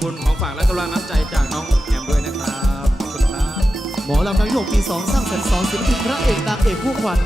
คุณของฝากและกำลังน้ำใจจากน้องแอมด้วยนะครับขอบคุณครับหมอลำครั้งที่6ปี 2 สร้างสรรค์สองศิลปินพระเอกนางเอกคู่ขวัญ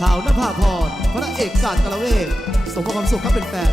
ข่าวนภาพรพระเอกศาสตร์กะละเวกสมกับความสุขครับเป็นแฟน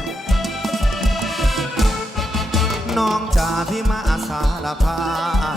น้องจ่าพี่มาอาสารภา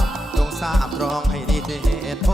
พจงทราบรองให้ดีเหตุผ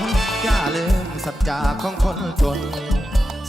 ลอย่าลืมสัจจาของคนจน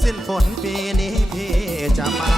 สิ้นฝนปีนี้พี่จะมา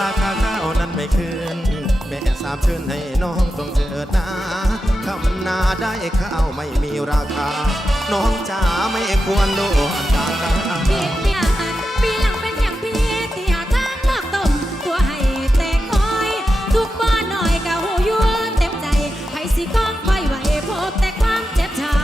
ราคาข้าวนั้นไม่คืน แม่สามชื่นให้น้องต้องเจิดนาคำนาได้ข้าวไม่มีราคา น้องจ๋าไม่ควรโดนด่าผิดเนี่ยปีหลังเป็นอย่างพี่ที่หาทางลอกต้มตัวให้แตกอ้อย ทุกบ้านหน่อยกะหูยั่วเต็มใจไผสิก้องคอยไหวพบแต่ความเจ็บช้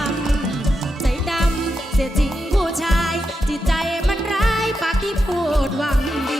ำใจดำเสียจริงผู้ชาย จิตใจมันร้ายปากที่พูดหวังดี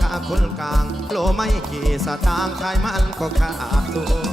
ค้าคนกลาง โลไม่กี่สตางค์ขายมันก็ขาดทุน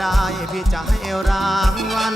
ได้พี่จะให้รางวัล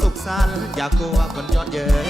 สุขสันต์อย่ากลัวคนยอดเย้ย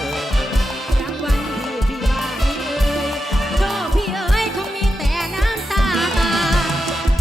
รางวัลที่พี่ว่าให้เอ่ยโทษพี่เอ๋ยคงมีแต่น้ำตา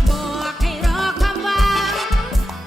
บอกให้รอความหวัง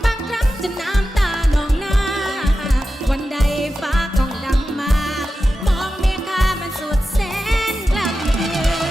บางครั้งจะน้ำตานองหน้า วันใดฟ้าก้องดังมา มองเมฆามันสุดแสนกล้ำเกิน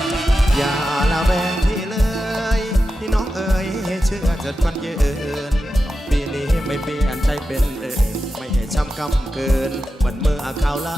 อย่าละแวงพี่เลย พี่น้องเอ๋ยให้เชื่อเถิดควันยืน นี้ไม่เปลี่ยนใจเป็นเอ่ยไม่ให้ช้ำกำเกินวันเมื่อข่าวลา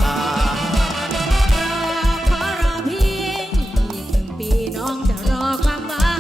ขอรอเพียงอีกหนึ่งปีน้องจะรอความหวั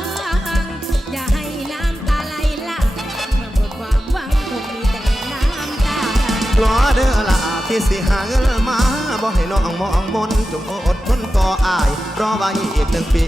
ง อย่าให้น้ำตาไหลหลั่งเมื่อหมดความหวังคงมีแต่น้ำตา รอเด้อละพี่สิหาเงินมาบ่ให้น้องมองมนจงอดทนต่ออาย รอไว้อีกหนึ่งปี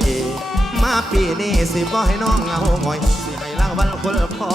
มาปีนี้สิบ่ให้น้องเหงาหงอย สิให้รางวัลคนคอ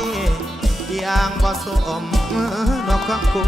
ย อย่างบ่สมดอกความคุ้